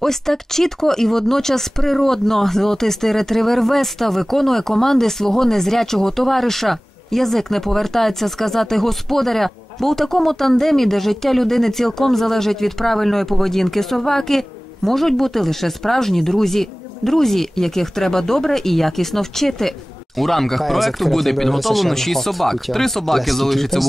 Ось так чітко і водночас природно золотистий ретривер Веста виконує команди свого незрячого товариша. Язик не повертається сказати господаря, бо у такому тандемі, де життя людини цілком залежить від правильної поведінки собаки, можуть бути лише справжні друзі. Друзі, яких треба добре і якісно вчити. У рамках проекту буде підготовлено шість собак. Три собаки залишаться в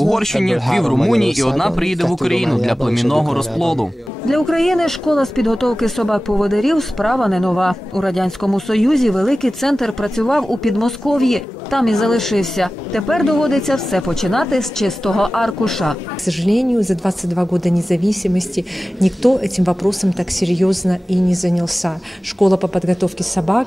Угорщині, дві в Румунії і одна приїде в Україну для племінного розплоду. Для України школа з підготовки собак-поводирів справа не нова. У радянському союзі великий центр працював у Підмосков'ї. Там і залишився. Тепер доводиться все починати з чистого аркуша. К сожалению, за 22 года независимости никто этим вопросом так серьезно и не занялся. Школа по подготовке собак,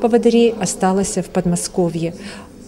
поводырей осталась в Подмосковье.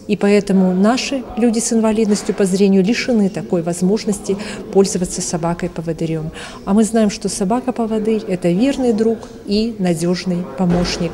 И поэтому наши люди с инвалидностью по зрению лишены такой возможности пользоваться собакой-поводырем. А мы знаем, что собака-поводырь – это верный друг и надежный помощник.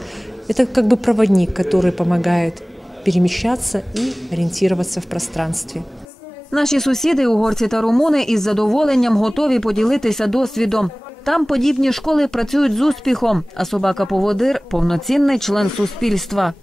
Это как бы проводник, который помогает перемещаться и ориентироваться в пространстве. Наші сусіди, угорці та румуни, із задоволенням готові поділитися досвідом. Там подібні школи працюють з успіхом, а собака-поводир повноцінний член суспільства.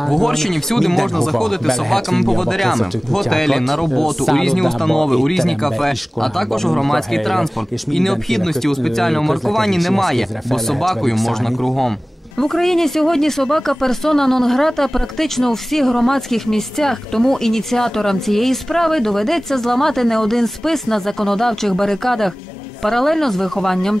В Угорщині всюди можна заходити з собаками-поводирями в готелі, на роботу, у різні установи, у різні кафе, а також у громадський транспорт. І необхідності у спеціальному маркуванні немає, бо собакою можна кругом. В Україні сьогодні собака персона нон-грата практично у всіх громадських місцях. Тому ініціаторам цієї справи доведеться зламати не один спис на законодавчих барикадах. Паралельно з вихованням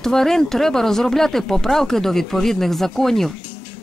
тварин треба розробляти поправки до відповідних законів.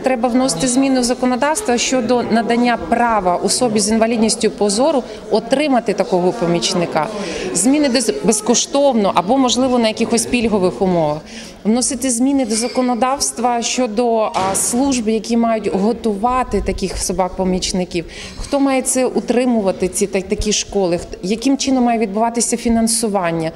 Треба вносити зміни в законодавство щодо надання права особі з інвалідністю по зору отримати такого помічника. Зміни безкоштовно або, можливо, на якихось пільгових умовах. Вносити зміни до законодавства щодо служб, які мають готувати таких собак-помічників. Хто має це утримувати, ці так- такі школи? Яким чином має відбуватися фінансування?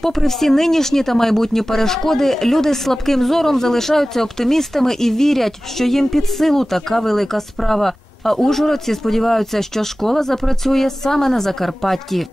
Попри всі нинішні та майбутні перешкоди, люди з слабким зором залишаються оптимістами і вірять, що їм під силу така велика справа. А ужгородці сподіваються, що школа запрацює саме на Закарпатті.